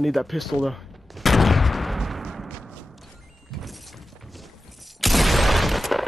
I need that pistol though.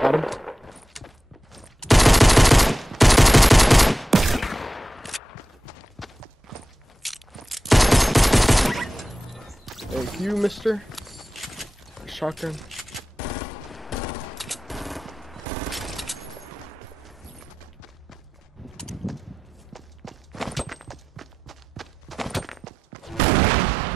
Got him. Thank you, mister. Shotgun.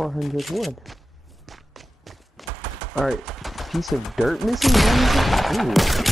Four hundred wood. Alright, piece of dirt missing? What is it?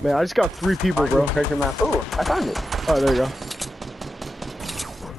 Ooh. Man, I just got three people, bro. Treasure map. Oh, I found it. Oh, there you go.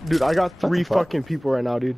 Dude, I got three fuck? fucking people right now, dude.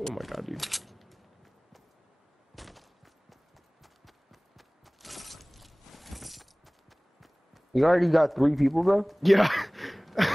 Oh my god, dude. You already got three people, bro? Yeah.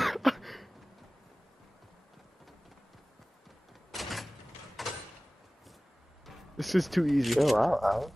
this is too easy. Chill out, Al.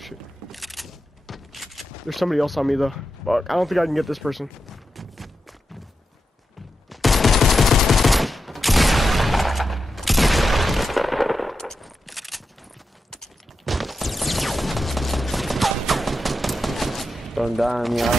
Shit. There's somebody else on me though. Fuck, I don't think I can get this person. Don't die on me, Al.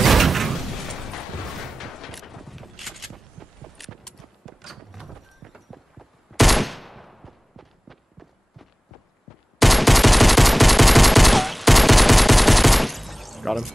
Got him.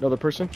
Another person.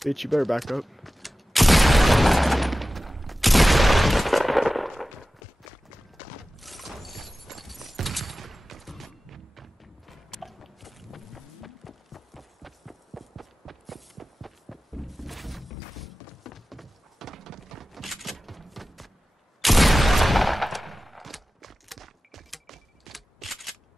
Bitch, you better back up.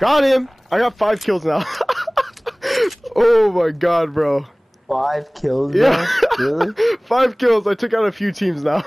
Got him! I got five kills now. oh my god, bro. Five kills, Yeah. bro? Really? Five kills. I took out a few teams now.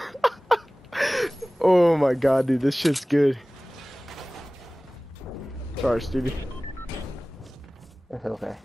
oh my god, dude. This shit's good. Sorry, Stevie. It's okay.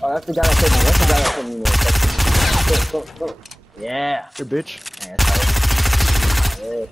Oh, that's the guy that killed me. That's the guy that killed me. That's- Go, go, go. Yeah. You bitch. Yeah, that's. Yeah.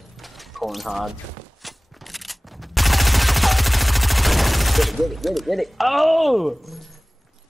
Corn hog. Get it, get it, get it, get it. Oh!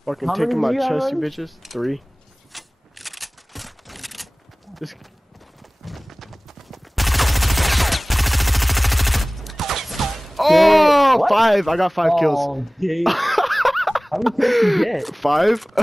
Fucking taking my chest, you bitches. Three. This. Oh, What? five. I got five oh, kills. Oh, gee. How many kills you get? Five?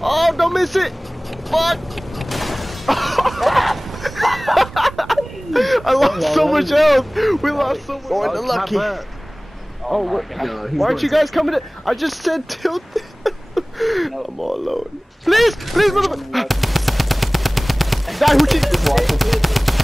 oh, don't miss it! Fuck! I lost so much health! We lost so much Going to lucky. Oh, what? No, Why aren't you guys coming in? I just said tilt. I'm all alone. Please! Please, oh motherfucker! Die, Hoochie!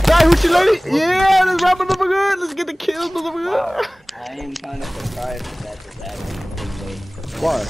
Die, Hoochie lady! Yeah, let's wrap it up good! Let's get the kills, motherfucker! I am kind of surprised that that's happening. Why?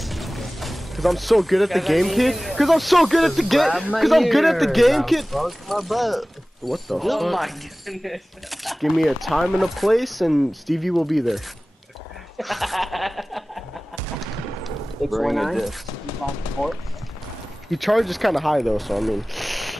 Cause I'm so good at the game, kid. Cause I'm so good at the game. Cause I'm good at the ears, game, I'll kid. Fuck my butt. What the Oh fuck? my goodness. Give me a time and a place, and Stevie will be there. Bring it 619? this. He charges kind of high though, so I mean,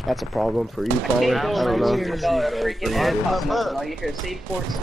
that's a problem for you, probably. I Can't don't go know. over without a freaking ad Yeah. popping up and all you hear is ports.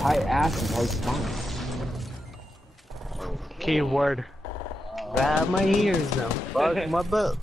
I asked him how he's fine. Keyword. Grab my ears now. Fuck my butt.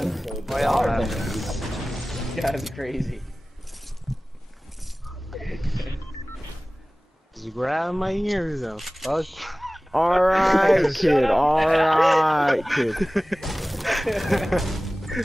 Why all that? That's crazy. Just grab my ears now. Fuck. All right, kid. All right, kid.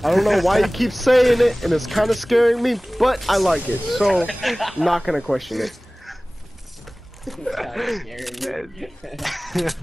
I don't know why you keep saying it, and it's kind of scaring me, but I like it, so I'm not gonna question it.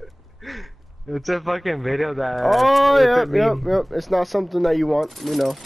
God, scaring me. it's a fucking video that. Oh, looked yep, yep, yep. It's not something that you want, you know.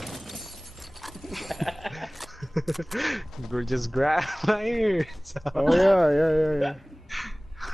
Bro, just grab my ears. Oh, yeah, yeah, yeah, yeah.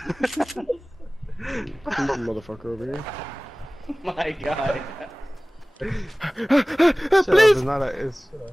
Who's the motherfucker over here? My God. Shut up, Please! it's not a. It's, uh,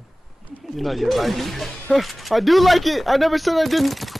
you know you like it. I do like it. I never said I didn't.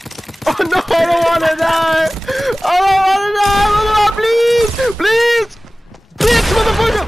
Oh no, I don't wanna die. Oh, I don't wanna die. Motherfucker, please, please, bitch, motherfucker.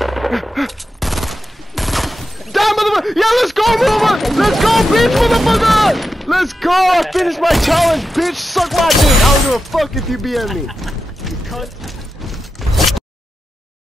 Die, motherfucker. Yeah, let's go, motherfucker. Let's go, bitch, motherfucker. Let's go. I finished my challenge, bitch. Suck my dick. I don't give a fuck if you BM me.